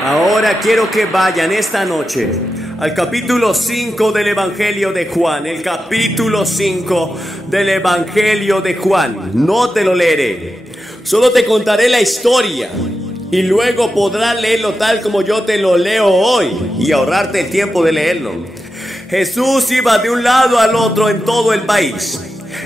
Ahora quiero que vayan esta noche al capítulo 5 del Evangelio de Juan, el capítulo 5 del Evangelio de Juan. No te lo leeré, solo te contaré la historia y luego podrás leerlo tal como yo te lo leo hoy y ahorrarte el tiempo de leerlo. Jesús iba de un lado al otro en todo el país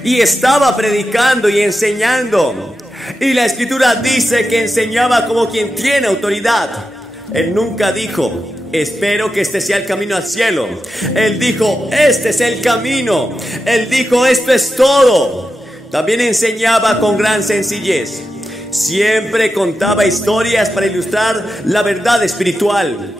y estaba predicando y enseñando. Y la escritura dice que enseñaba como quien tiene autoridad. Él nunca dijo, espero que este sea el camino al cielo. Él dijo, este es el camino. Él dijo, esto es todo. También enseñaba con gran sencillez. Siempre contaba historias para ilustrar la verdad espiritual.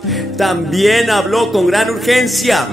También habló con gran urgencia.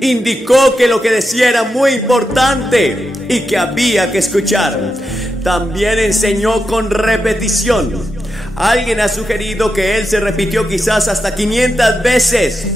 Indicó que lo que decía era muy importante y que había que escuchar. También enseñó con repetición. Alguien ha sugerido que él se repitió quizás hasta 500 veces.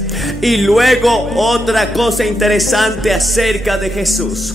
Y luego otra cosa interesante acerca de Jesús.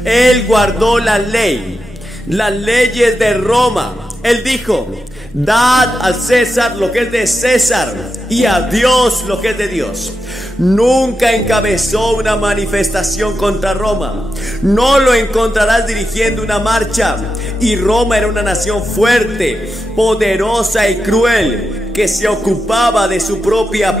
Él guardó la ley, las leyes de Roma. Él dijo, dad al César lo que es de César y a Dios lo que es de Dios. Nunca encabezó una manifestación contra Roma. No lo encontrarás dirigiendo una marcha. Y Roma era una nación fuerte, poderosa y cruel que se ocupaba de su propia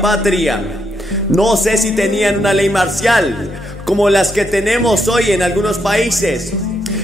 patria. No sé si tenían una ley marcial como las que tenemos hoy en algunos países,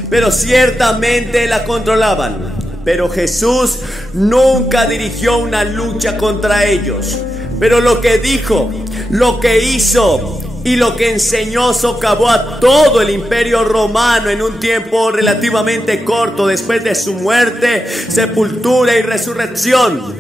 pero ciertamente la controlaban. Pero Jesús nunca dirigió una lucha contra ellos. Pero lo que dijo, lo que hizo y lo que enseñó socavó a todo el imperio romano en un tiempo relativamente corto después de su muerte, sepultura y resurrección.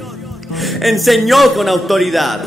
Enseñó con autoridad,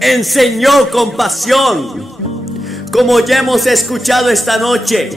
enseñó con pasión, como ya hemos escuchado esta noche,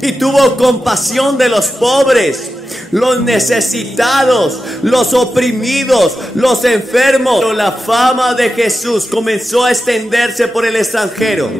y tuvo compasión de los pobres los necesitados, los oprimidos, los enfermos. Pero la fama de Jesús comenzó a extenderse por el extranjero.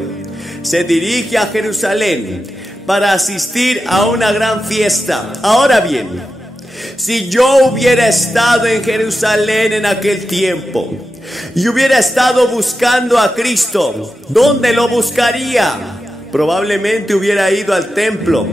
Se dirige a Jerusalén para asistir a una gran fiesta. Ahora bien, si yo hubiera estado en Jerusalén en aquel tiempo y hubiera estado buscando a Cristo, ¿dónde lo buscaría? Probablemente hubiera ido al templo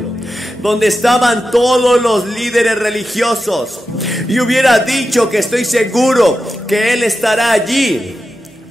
donde estaban todos los líderes religiosos y hubiera dicho que estoy seguro que Él estará allí.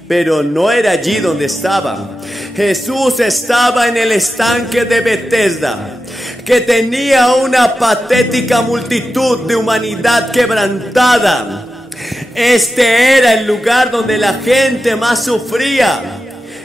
Pero no era allí donde estaba. Jesús estaba en el estanque de Bethesda, que tenía una patética multitud de humanidad quebrantada. Este era el lugar donde la gente más sufría.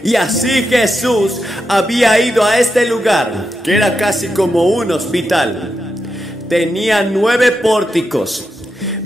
Y así Jesús había ido a este lugar, que era casi como un hospital. Tenía nueve pórticos.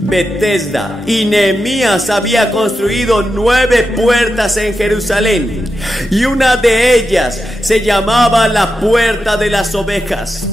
Bethesda y Nehemías había construido nueve puertas en Jerusalén y una de ellas se llamaba la puerta de las ovejas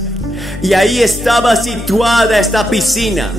y ahí estaba situada esta piscina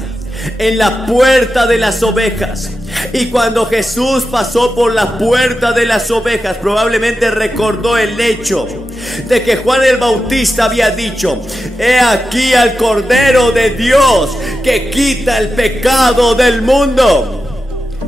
en la puerta de las ovejas. Y cuando Jesús pasó por la puerta de las ovejas, probablemente recordó el hecho de que Juan el Bautista había dicho, he aquí al Cordero de Dios que quita el pecado del mundo.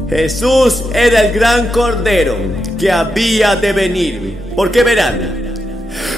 Jesús era el gran Cordero que había de venir. Porque verán,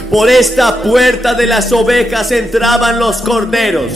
por esta puerta de las ovejas entraban los corderos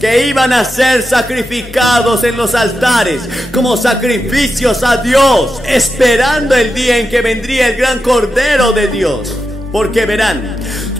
que iban a ser sacrificados en los altares como sacrificios a Dios, esperando el día en que vendría el gran cordero de Dios. Porque verán,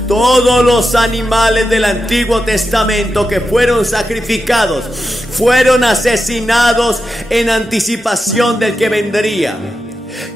todos los animales del Antiguo Testamento que fueron sacrificados fueron asesinados en anticipación del que vendría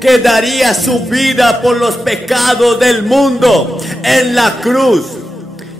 que daría su vida por los pecados del mundo en la cruz.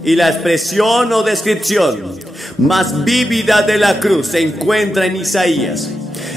Y la expresión o descripción más vívida de la cruz se encuentra en Isaías,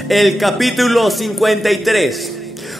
el capítulo 53,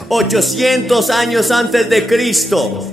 800 años antes de Cristo.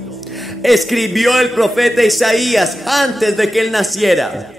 Escribió el profeta Isaías antes de que él naciera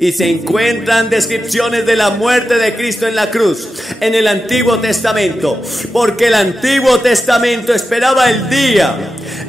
y se encuentran descripciones de la muerte de Cristo en la cruz en el Antiguo Testamento, porque el Antiguo Testamento esperaba el día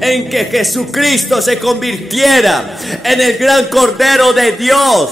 en que Jesucristo se convirtiera en el gran Cordero de Dios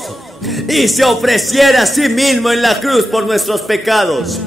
y se ofreciera a sí mismo en la cruz por nuestros pecados.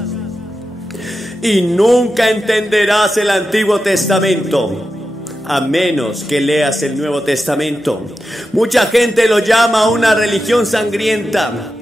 y nunca entenderás el Antiguo Testamento a menos que leas el Nuevo Testamento. Mucha gente lo llama una religión sangrienta.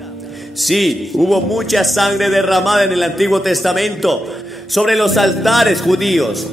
Sí, hubo mucha sangre derramada en el Antiguo Testamento sobre los altares judíos.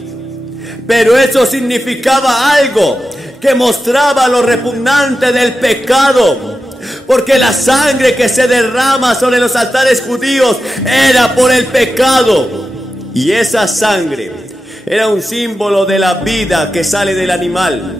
Pero eso significaba algo que mostraba lo repugnante del pecado. Porque la sangre que se derrama sobre los altares judíos era por el pecado. Y esa sangre era un símbolo de la vida que sale del animal,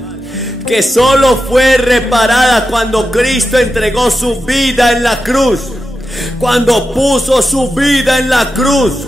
que solo fue reparada cuando Cristo entregó su vida en la cruz, cuando puso su vida en la cruz.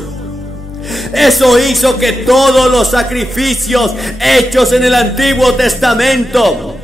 Eso hizo que todos los sacrificios hechos en el Antiguo Testamento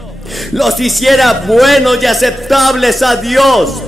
los hiciera buenos y aceptables a Dios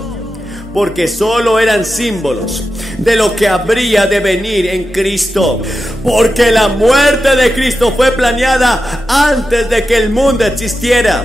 porque solo eran símbolos de lo que habría de venir en Cristo. Porque la muerte de Cristo fue planeada antes de que el mundo existiera.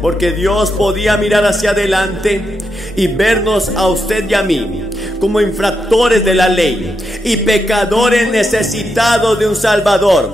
Porque Dios podía mirar hacia adelante y vernos a usted y a mí como infractores de la ley y pecadores necesitados de un Salvador.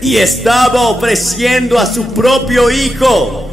Y estaba ofreciendo a su propio Hijo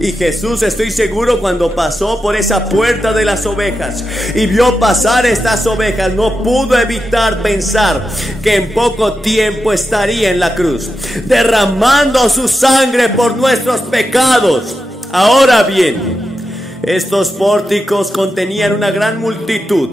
y Jesús, estoy seguro, cuando pasó por esa puerta de las ovejas y vio pasar estas ovejas, no pudo evitar pensar que en poco tiempo estaría en la cruz, derramando su sangre por nuestros pecados. Ahora bien, estos pórticos contenían una gran multitud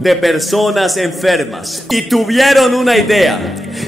de personas enfermas y tuvieron una idea.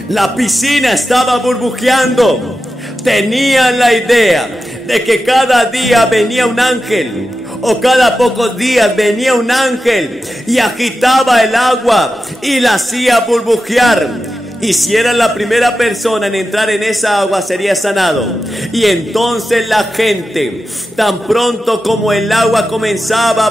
La piscina estaba burbujeando. Tenían la idea que cada día venía un ángel o cada pocos días venía un ángel y agitaba el agua y la hacía burbujear. Y si era la primera persona en entrar en esa agua sería sanado. Y entonces la gente, tan pronto como el agua comenzaba a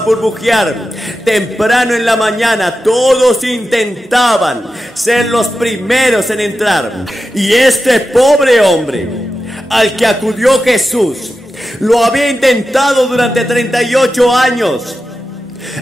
burbujear, temprano en la mañana, todos intentaban ser los primeros en entrar. Y este pobre hombre, al que acudió Jesús. Lo había intentado durante 38 años.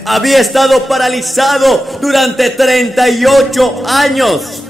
Había estado paralizado durante 38 años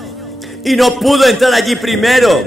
y no pudo entrar allí primero.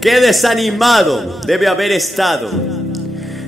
Qué desanimado debe haber estado.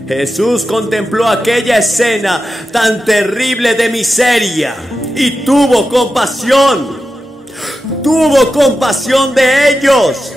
Jesús contempló aquella escena tan terrible de miseria y tuvo compasión. Tuvo compasión de ellos.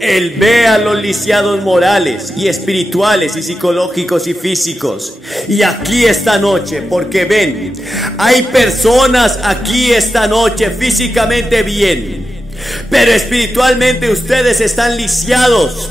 Él ve a los lisiados morales y espirituales y psicológicos y físicos. Y aquí esta noche, porque ven, hay personas aquí esta noche físicamente bien, pero espiritualmente ustedes están lisiados.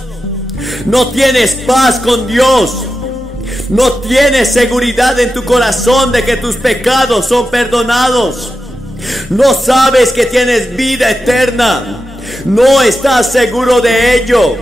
No tienes paz con Dios. No tienes seguridad en tu corazón de que tus pecados son perdonados. No sabes que tienes vida eterna no estás seguro de ello.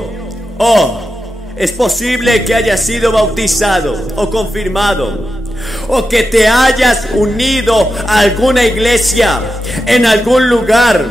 Oh, es posible que hayas sido bautizado o confirmado. O que te hayas unido a alguna iglesia en algún lugar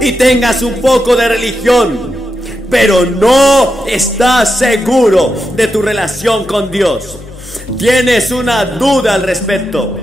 y tengas un poco de religión, pero no estás seguro de tu relación con Dios. Tienes una duda al respecto.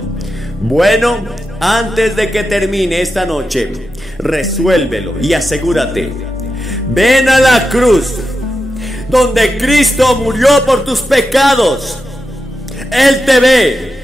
Bueno, antes de que termine esta noche, resuélvelo y asegúrate. Ven a la cruz, donde Cristo murió por tus pecados. Él te ve.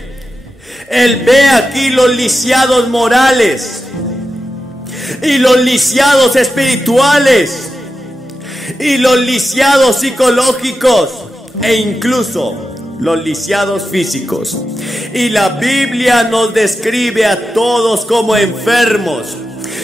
Él ve aquí los lisiados morales y los lisiados espirituales y los lisiados psicológicos e incluso los lisiados físicos. Y la Biblia nos describe a todos como enfermos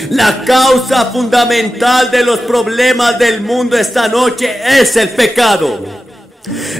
la causa fundamental de los problemas del mundo esta noche es el pecado.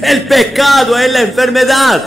El pecado es la enfermedad.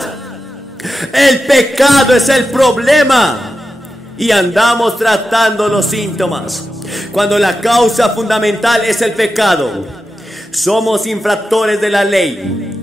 El pecado es el problema. Y andamos tratando los síntomas. Cuando la causa fundamental es el pecado. Somos infractores de la ley.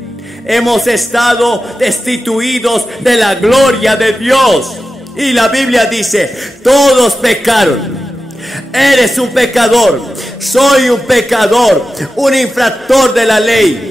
Hemos estado destituidos de la gloria de Dios. Y la Biblia dice, todos pecaron Eres un pecador. Soy un pecador. Un infractor de la ley.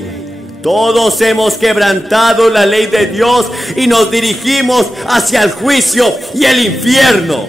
Todos hemos quebrantado la ley de Dios y nos dirigimos hacia el juicio y el infierno.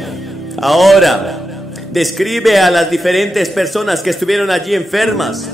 Ahora, describe a las diferentes personas que estuvieron allí enfermas,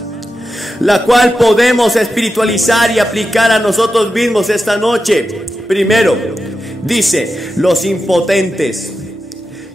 la cual podemos espiritualizar y aplicar a nosotros mismos esta noche. Primero, dice, los impotentes.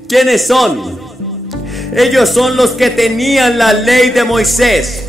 ¿Quiénes son? Ellos son los que tenían la ley de Moisés,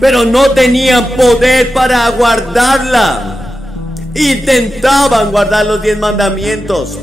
pero no tenían poder para guardarla. Intentaban guardar los diez mandamientos.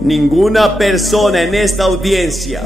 Ninguna persona en esta audiencia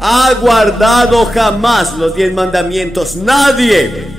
ha guardado jamás los diez mandamientos. Nadie.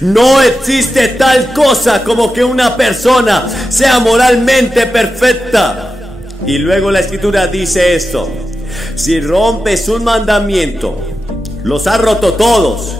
No existe tal cosa como que una persona sea moralmente perfecta. Y luego la escritura dice esto. Si rompes un mandamiento, los ha roto todos.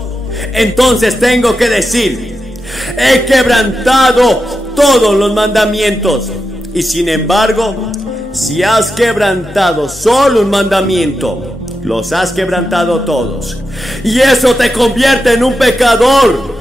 Entonces tengo que decir, he quebrantado todos los mandamientos. Y sin embargo, si has quebrantado solo un mandamiento, los has quebrantado todos. Y eso te convierte en un pecador.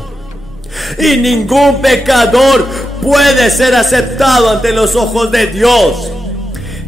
Y ningún pecador puede ser aceptado ante los ojos de Dios.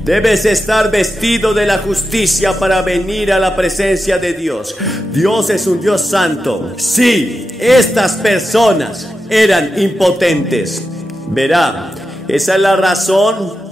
Debes estar vestido de la justicia para venir a la presencia de Dios. Dios es un Dios santo. Sí, estas personas eran impotentes. Verá, esa es la razón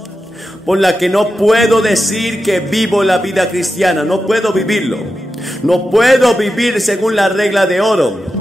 por la que no puedo decir que vivo la vida cristiana. No puedo vivirlo. No puedo vivir según la regla de oro.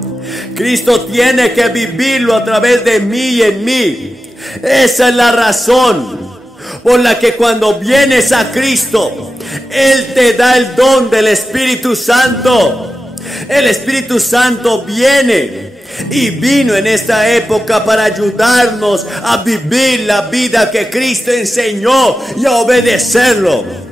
Cristo tiene que vivirlo a través de mí y en mí. Esa es la razón por la que cuando vienes a Cristo, Él te da el don del Espíritu Santo. El Espíritu Santo viene y vino en esta época para ayudarnos a vivir la vida que Cristo enseñó y a obedecerlo.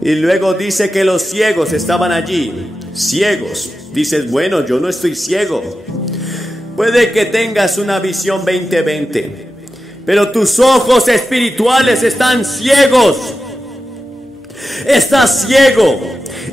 Y luego dice que los ciegos estaban allí, ciegos. Dices, bueno, yo no estoy ciego. Puede que tengas una visión 2020 pero tus ojos espirituales están ciegos. Estás ciego.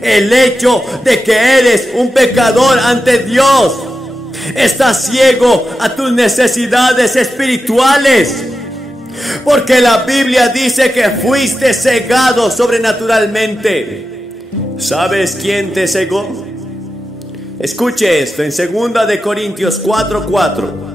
El hecho de que eres un pecador ante Dios. Estás ciego a tus necesidades espirituales. Porque la Biblia dice que fuiste cegado sobrenaturalmente. ¿Sabes quién te cegó? Escuche esto en 2 de Corintios 4:4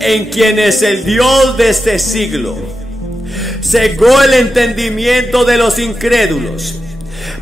en quien es el Dios de este siglo. Cegó el entendimiento de los incrédulos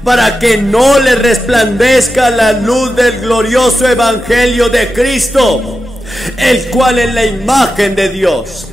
para que no le resplandezca la luz del glorioso evangelio de Cristo, el cual es la imagen de Dios.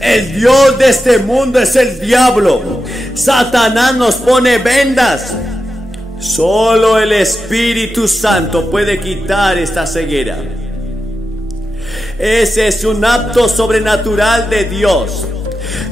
El Dios de este mundo es el diablo. Satanás nos pone vendas. Solo el Espíritu Santo puede quitar esta ceguera. Ese es un acto sobrenatural de Dios.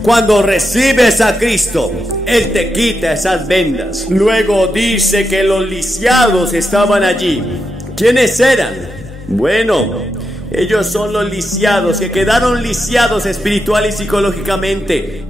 Cuando recibes a Cristo, Él te quita esas vendas. Luego dice que los lisiados estaban allí. ¿Quiénes eran? Bueno, ellos son los lisiados que quedaron lisiados espiritual y psicológicamente.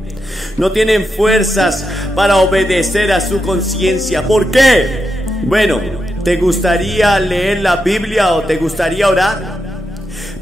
No tienen fuerzas para obedecer a su conciencia. ¿Por qué? Bueno, ¿te gustaría leer la Biblia o te gustaría orar?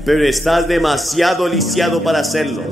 pero estás demasiado lisiado para hacerlo.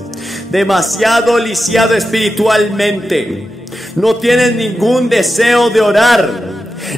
Demasiado lisiado espiritualmente. No tienes ningún deseo de orar,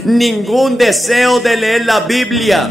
ningún deseo de leer la Biblia.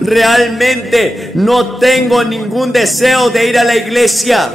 Realmente no tengo ningún deseo de ir a la iglesia.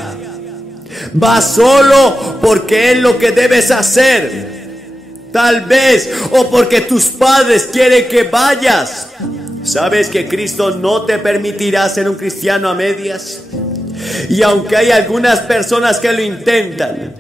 Va solo porque es lo que debes hacer. Tal vez o porque tus padres quieren que vayas. ¿Sabes que Cristo no te permitirá ser un cristiano a medias? Y aunque hay algunas personas que lo intentan,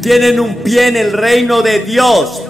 tienen un pie en el reino de Dios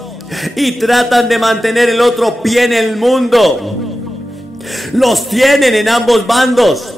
y tratan de mantener el otro pie en el mundo. Los tienen en ambos bandos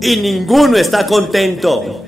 y ninguno está contento.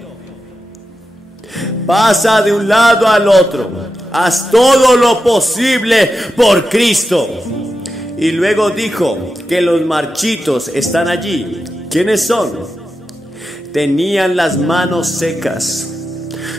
Pasa de un lado al otro. Haz todo lo posible por Cristo. Y luego dijo que los marchitos están allí. ¿Quiénes son? Tenían las manos secas.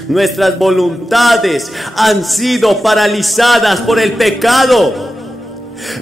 Nuestras voluntades han sido paralizadas por el pecado.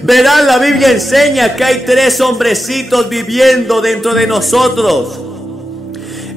Verán, la Biblia enseña que hay tres hombrecitos viviendo dentro de nosotros.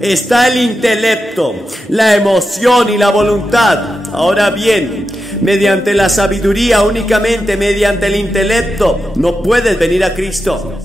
Está el intelecto, la emoción y la voluntad. Ahora bien, mediante la sabiduría, únicamente mediante el intelecto, no puedes venir a Cristo.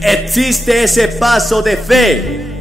Existe ese paso de fe.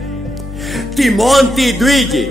Timonti Duigi,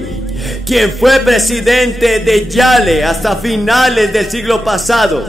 quien fue presidente de Yale hasta finales del siglo pasado,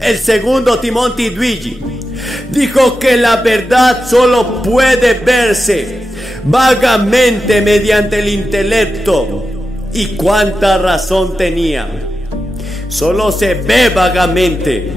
el segundo Timonti Duigi, dijo que la verdad solo puede verse vagamente mediante el intelecto. ¿Y cuánta razón tenía? Solo se ve vagamente.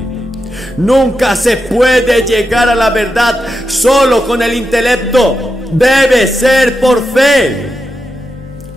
Nunca se puede llegar a la verdad solo con el intelecto. Debe ser por fe.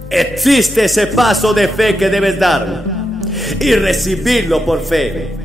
Existe ese paso de fe que debes dar y recibirlo por fe.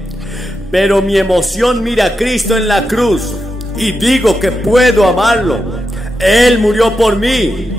Pero mi emoción mira a Cristo en la cruz y digo que puedo amarlo. Él murió por mí.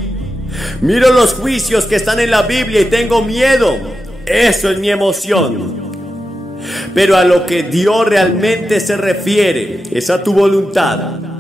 Miro los juicios que están en la Biblia y tengo miedo. Eso es mi emoción. Pero a lo que Dios realmente se refiere es a tu voluntad.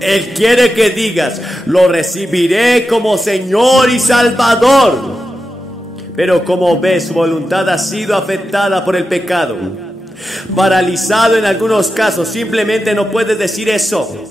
Él quiere que digas, lo recibiré como Señor y Salvador. Pero como ves, su voluntad ha sido afectada por el pecado. Paralizado en algunos casos, simplemente no puedes decir eso.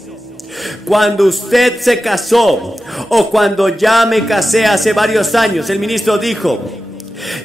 Cuando usted se casó o cuando ya me casé hace varios años, el ministro dijo,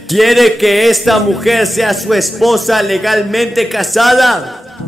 ¿quiere que esta mujer sea su esposa legalmente casada?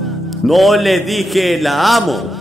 No le dije, la amo.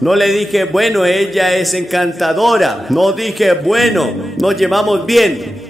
No le dije, bueno, ella es encantadora. No dije, bueno, nos llevamos bien.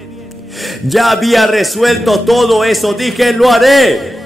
Ya había resuelto todo eso. Dije, lo haré.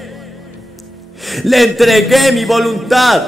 Le entregué mi voluntad.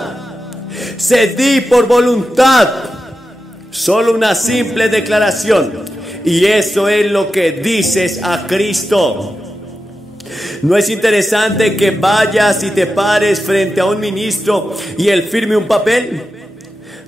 Cedí por voluntad. Solo una simple declaración. Y eso es lo que dices a Cristo. ¿No es interesante que vayas y te pares frente a un ministro y él firme un papel?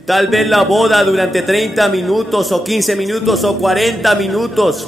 Tal vez la boda durante 30 minutos o 15 minutos o 40 minutos.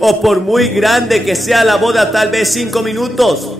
O por muy grande que sea la boda, tal vez 5 minutos.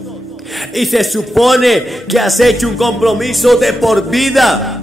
Y se supone que has hecho un compromiso de por vida.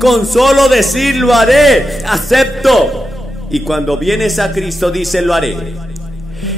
Con solo decir lo haré, acepto. Y cuando vienes a Cristo dice lo haré.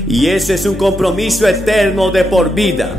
Y eso es un compromiso eterno de por vida.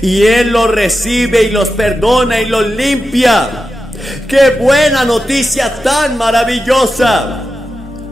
Y Él los recibe y los perdona y los limpia. ¡Qué buena noticia tan maravillosa!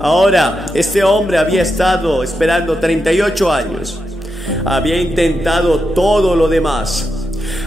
Ahora, este hombre había estado esperando 38 años había intentado todo lo demás.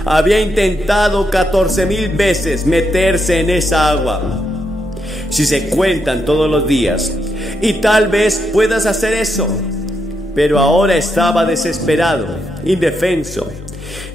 Había intentado 14 mil veces meterse en esa agua. Si se cuentan todos los días. Y tal vez puedas hacer eso. Pero ahora estaba desesperado, indefenso,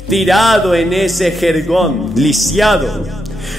tirado en ese jergón, lisiado.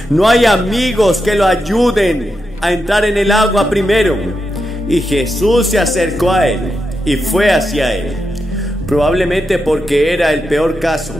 No hay amigos que lo ayuden a entrar en el agua primero. Y Jesús se acercó a él y fue hacia él probablemente porque era el peor caso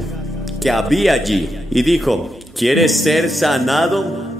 que había allí, y dijo, ¿quieres ser sanado?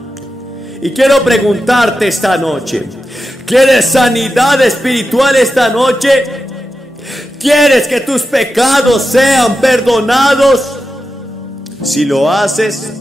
Y quiero preguntarte esta noche, ¿quieres sanidad espiritual esta noche? ¿Quieres que tus pecados sean perdonados? Si lo haces,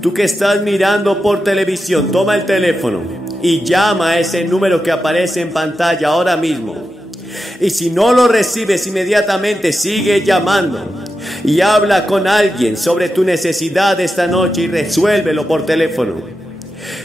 tú que estás mirando por televisión, toma el teléfono y llama a ese número que aparece en pantalla ahora mismo. Y si no lo recibes inmediatamente, sigue llamando y habla con alguien sobre tu necesidad esta noche y resuélvelo por teléfono.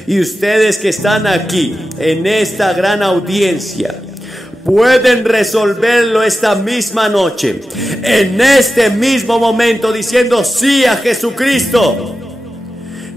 Y ustedes que están aquí en esta gran audiencia, pueden resolverlo esta misma noche, en este mismo momento, diciendo sí a Jesucristo.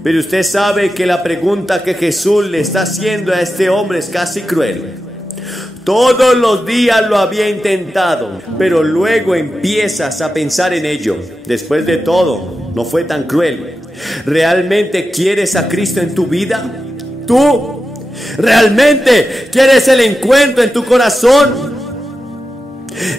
Pero usted sabe que la pregunta que Jesús le está haciendo a este hombre es casi cruel. Todos los días lo había intentado, pero luego empiezas a pensar en ello. Después de todo, no fue tan cruel. ¿Realmente quieres a Cristo en tu vida? ¿Tú? ¿Realmente quieres el encuentro en tu corazón?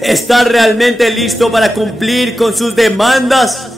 ¿Estás realmente listo para cumplir con sus demandas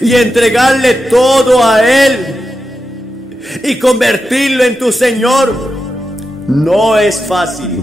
y entregarle todo a Él y convertirlo en tu Señor? No es fácil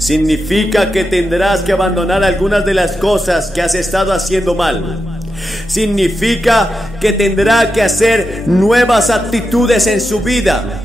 significa que tendrás que abandonar algunas de las cosas que has estado haciendo mal. Significa que tendrá que hacer nuevas actitudes en su vida.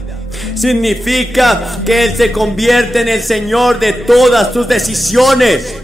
Significa que Él se convierte en el Señor de todas tus decisiones.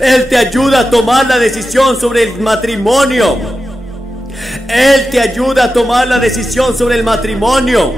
Él te ayuda a tomar la decisión sobre el matrimonio. Él te ayuda a tomar la decisión sobre el matrimonio.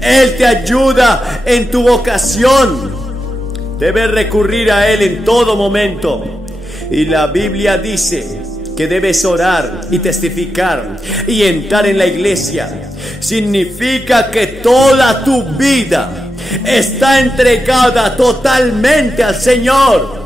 Él te ayuda en tu vocación. Debes recurrir a Él en todo momento. Y la Biblia dice que debes orar y testificar y entrar en la iglesia. Significa que toda tu vida está entregada totalmente al Señor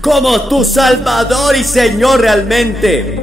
como tu Salvador y Señor realmente.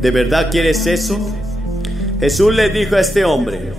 ¿De verdad quieres eso? Jesús le dijo a este hombre,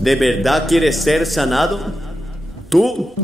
¿de verdad quieres ser sanado? ¿Tú?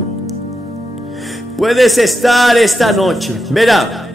Puedes estar esta noche. Verá,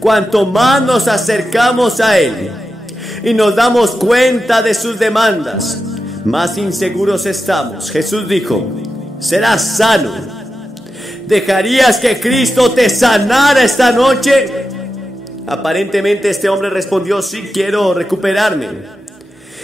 cuanto más nos acercamos a Él y nos damos cuenta de sus demandas, más inseguros estamos. Jesús dijo, serás sano. ¿Dejarías que Cristo te sanara esta noche? Aparentemente este hombre respondió, sí, quiero recuperarme.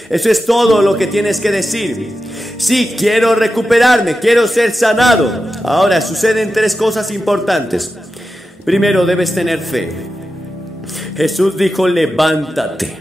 Eso es todo lo que tienes que decir. Sí, quiero recuperarme, quiero ser sanado. Ahora suceden tres cosas importantes. Primero, debes tener fe. Jesús dijo, levántate.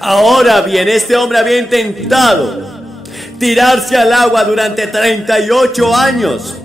Ahora bien, este hombre había intentado tirarse al agua durante 38 años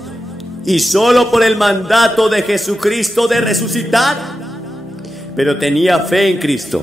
y solo por el mandato de Jesucristo de resucitar. Pero tenía fe en Cristo.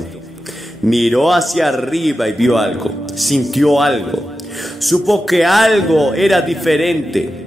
Miró hacia arriba y vio algo, sintió algo, supo que algo era diferente,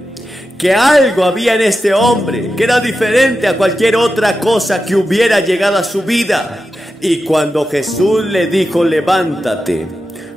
que algo había en este hombre, que era diferente a cualquier otra cosa que hubiera llegado a su vida. Y cuando Jesús le dijo, levántate,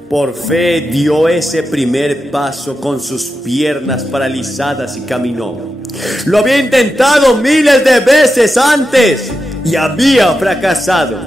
por fe dio ese primer paso con sus piernas paralizadas y caminó. Lo había intentado miles de veces antes y había fracasado.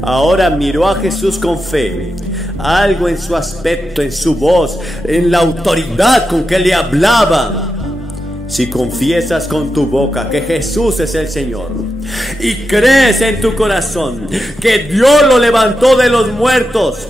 Ahora miró a Jesús con fe. Algo en su aspecto, en su voz, en la autoridad con que le hablaba. Si confiesas con tu boca que Jesús es el Señor y crees en tu corazón que Dios lo levantó de los muertos,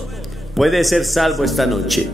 puedes ser salvo esta noche.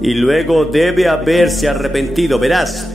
Y luego debe haberse arrepentido. Verás,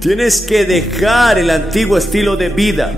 tienes que dejar el antiguo estilo de vida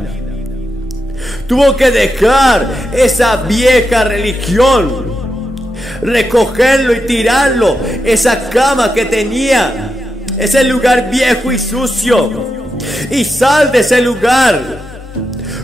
Tuvo que dejar esa vieja religión, recogerlo y tirarlo, esa cama que tenía, ese lugar viejo y sucio. Y sal de ese lugar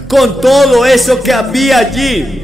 con todo eso que había allí.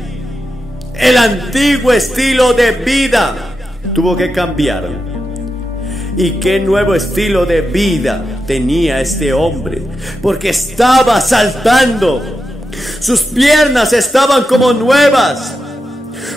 El antiguo estilo de vida tuvo que cambiar. ¿Y qué nuevo estilo de vida tenía este hombre? Porque estaba saltando sus piernas estaban como nuevas.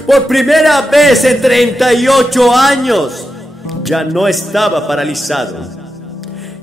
Por primera vez en 38 años ya no estaba paralizado.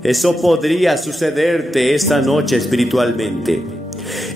Eso podría sucederte esta noche espiritualmente.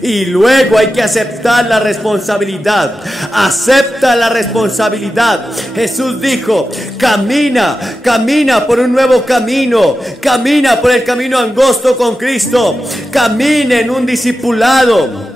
Y luego hay que aceptar la responsabilidad. Acepta la responsabilidad. Jesús dijo, camina, camina por un nuevo camino. Camina por el camino angosto con Cristo. Camina en un discipulado.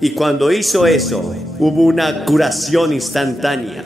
Y cuando hizo eso, hubo una curación instantánea.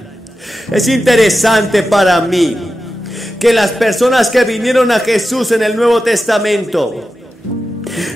Es interesante para mí que las personas que vinieron a Jesús en el Nuevo Testamento,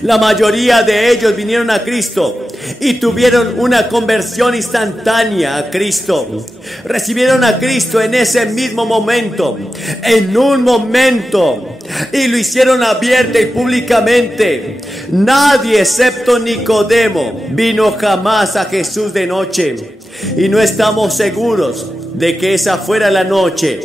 la mayoría de ellos vinieron a Cristo y tuvieron una conversión instantánea a Cristo. Recibieron a Cristo en ese mismo momento, en un momento, y lo hicieron abierta y públicamente. Nadie excepto Nicodemo vino jamás a Jesús de noche. Y no estamos seguros de que esa fuera la noche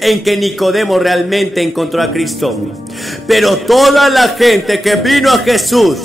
en que Nicodemo realmente encontró a Cristo. Pero toda la gente que vino a Jesús,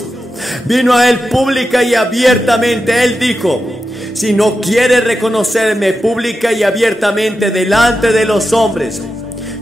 vino a Él pública y abiertamente. Él dijo, si no quieres reconocerme pública y abiertamente delante de los hombres,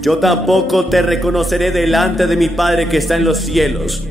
yo tampoco te reconoceré delante de mi Padre que está en los cielos.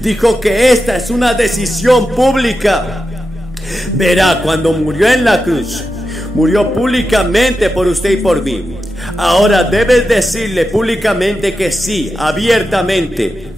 Dijo que esta es una decisión pública. Verá, cuando murió en la cruz, murió públicamente por usted y por mí. Ahora debes decirle públicamente que sí, abiertamente.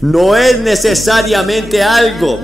No es necesariamente algo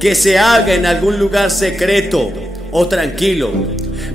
que se haga en algún lugar secreto o tranquilo.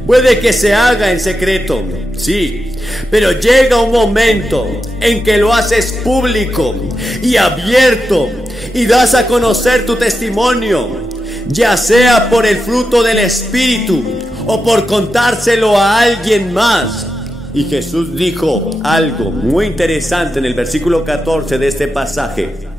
Puede que se haga en secreto, sí, pero llega un momento en que lo haces público y abierto y das a conocer tu testimonio ya sea por el fruto del Espíritu o por contárselo a alguien más. Y Jesús dijo algo muy interesante en el versículo 14 de este pasaje.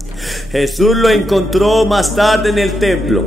Jesús lo encontró más tarde en el templo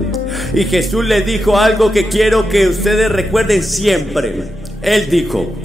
y Jesús le dijo algo que quiero que ustedes recuerden siempre. Él dijo,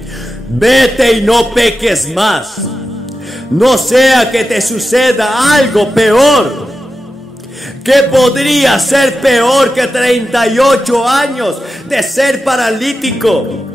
vete y no peques más. No sea que te suceda algo peor. ¿Qué podría ser peor que 38 años de ser paralítico?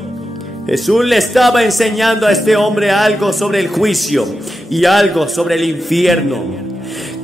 Jesús le estaba enseñando a este hombre algo sobre el juicio y algo sobre el infierno,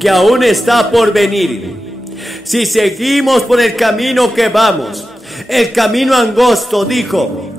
que aún está por venir. Si seguimos por el camino que vamos, el camino angosto, dijo,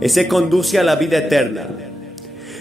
ese conduce a la vida eterna.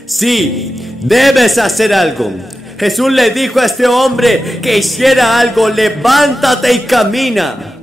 Sí, debes hacer algo. Jesús le dijo a este hombre que hiciera algo, levántate y camina.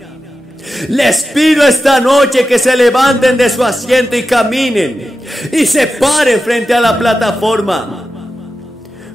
Les pido esta noche que se levanten de su asiento y caminen y se paren frente a la plataforma.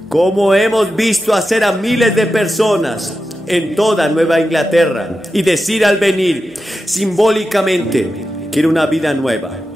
Como hemos visto hacer a miles de personas en toda Nueva Inglaterra y decir al venir simbólicamente, quiero una vida nueva.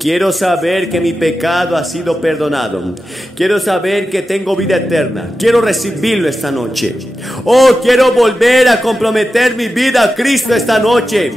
Quiero saber que mi pecado ha sido perdonado. Quiero saber que tengo vida eterna. Quiero recibirlo esta noche. Oh, quiero volver a comprometer mi vida a Cristo esta noche.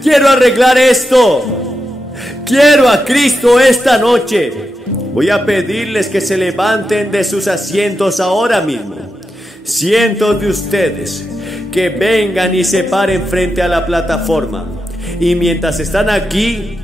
Quiero arreglar esto. Quiero a Cristo esta noche. Voy a pedirles que se levanten de sus asientos ahora mismo. Cientos de ustedes que vengan y se paren frente a la plataforma. Y mientras están aquí,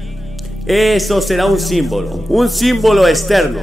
eso será un símbolo, un símbolo externo,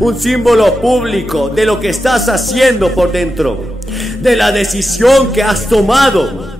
un símbolo público de lo que estás haciendo por dentro, de la decisión que has tomado.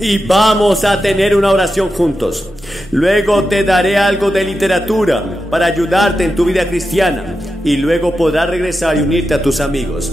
Y vamos a tener una oración juntos. Luego te daré algo de literatura para ayudarte en tu vida cristiana y luego podrás regresar y unirte a tus amigos.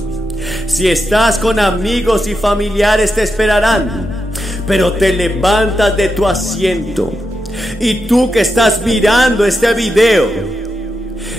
Si estás con amigos y familiares te esperarán, pero te levantas de tu asiento y tú que estás mirando este video,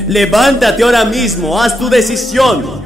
levántate ahora mismo, haz tu decisión.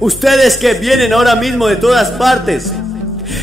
Ustedes que vienen ahora mismo de todas partes,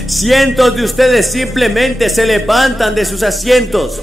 cientos de ustedes simplemente se levantan de sus asientos.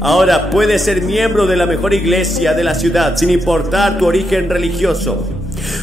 Ahora puedes ser miembro de la mejor iglesia de la ciudad sin importar tu origen religioso.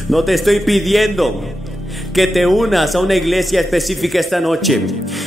No te estoy pidiendo que te unas a una iglesia específica esta noche.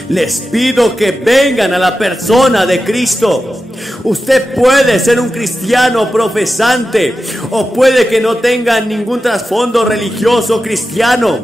Les pido que vengan a la persona de Cristo. Usted puede ser un cristiano profesante o puede que no tenga ningún trasfondo religioso cristiano.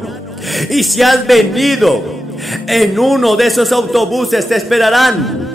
Y si has venido en uno de esos autobuses te esperarán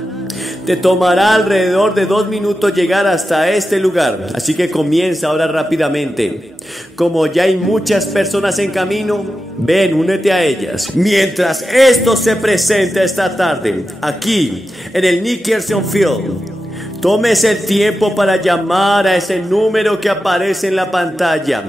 te tomará alrededor de dos minutos llegar hasta este lugar. Así que comienza ahora rápidamente. Como ya hay muchas personas en camino, ven, únete a ellas. Mientras esto se presenta esta tarde, aquí en el Nickerson Field, tomes el tiempo para llamar a ese número que aparece en la pantalla.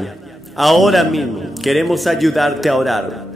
Ahora mismo queremos ayudarte a orar.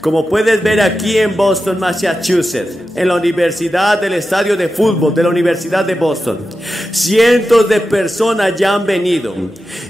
Como puedes ver aquí en Boston, Massachusetts, en la Universidad del Estadio de Fútbol de la Universidad de Boston, cientos de personas ya han venido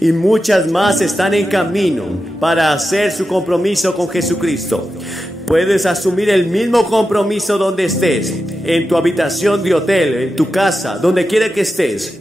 y muchas más están en camino para hacer su compromiso con Jesucristo. Puedes asumir el mismo compromiso donde estés, en tu habitación de hotel, en tu casa, donde quiera que estés.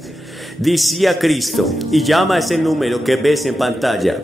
Dice a Cristo y llama ese número que ves en pantalla.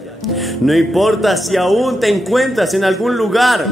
No importa si aún te encuentras en algún lugar,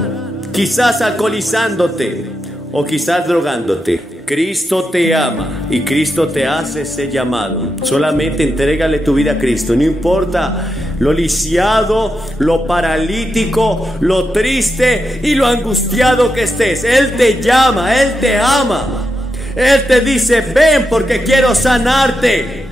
quizás alcoholizándote o quizás drogándote. Cristo te ama y Cristo te hace ese llamado. Solamente entrégale tu vida a Cristo. No importa lo lisiado, lo paralítico, lo triste y lo angustiado que estés. Él te llama, Él te ama. Él te dice, ven porque quiero sanarte.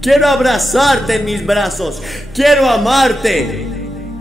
Quiero abrazarte en mis brazos. Quiero amarte.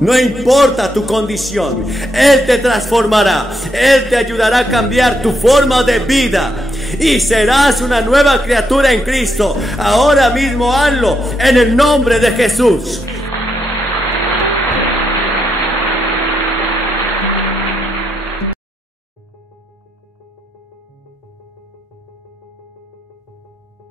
No importa tu condición, Él te transformará, Él te ayudará a cambiar tu forma de vida y serás una nueva criatura en Cristo. Ahora mismo hazlo en el nombre de Jesús.